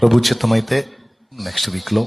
ప్రభు చిత్తమైతే నెక్స్ట్ వీక్లో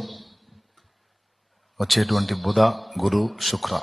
వచ్చేటువంటి బుధ గురు శుక్ర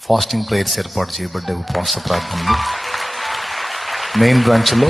ఫాస్టింగ్ ప్రేయర్స్ ఏర్పాటు చేయబడ్డే ఉపవాస ప్రార్థనలు మెయిన్ బ్రాంచ్లో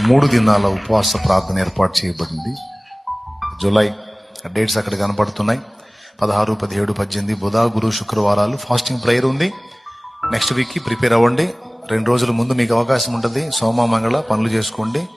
మూడు దినాల ఉపవాస ప్రార్థన ఏర్పాటు చేయబడింది. జూలై డేట్స్ అక్కడ కనపడుతున్నాయి. పదహారు పదిహేడు పద్దెనిమిది బుధ గురు శుక్రవారాలు ఫాస్టింగ్ ప్రేయర్ ఉంది. నెక్స్ట్ వీక్కి ప్రిపేర్ అవ్వండి. రెండు రోజుల ముందు మీకు అవకాశం ఉంటుంది. సోమ మంగళ పనులు చేసుకోండి.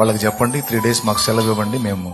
వాళ్ళకి చెప్పండి త్రీ డేస్ మాకు సెలవు ఇవ్వండి మేము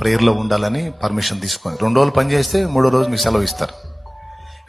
ప్రేయర్లో ఉండాలని పర్మిషన్ తీసుకొని. రెండు రోజులు పని చేస్తే మూడో రోజు మీకు సెలవు ఇస్తారు.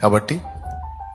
కాబట్టి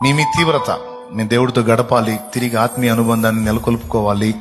మీ మీ తీవ్రత నేను దేవుడితో గడపాలి తిరిగి ఆత్మీయ అనుబంధాన్ని నెలకొల్పుకోవాలి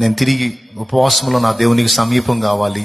నేను తిరిగి ఉపవాసంలో నా దేవునికి సమీపం కావాలి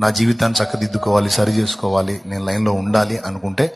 నా జీవితాన్ని చక్కదిద్దుకోవాలి సరి చేసుకోవాలి నేను లైన్లో ఉండాలి అనుకుంటే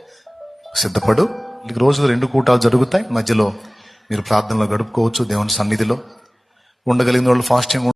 సిద్ధపడు. రోజు రెండు కూటాలు జరుగుతాయి. మధ్యలో మీరు ప్రార్థనలో గడుపుకోవచ్చు దేవుని సన్నిధిలో ఉండగలిగిన వాళ్ళు ఫాస్టింగ్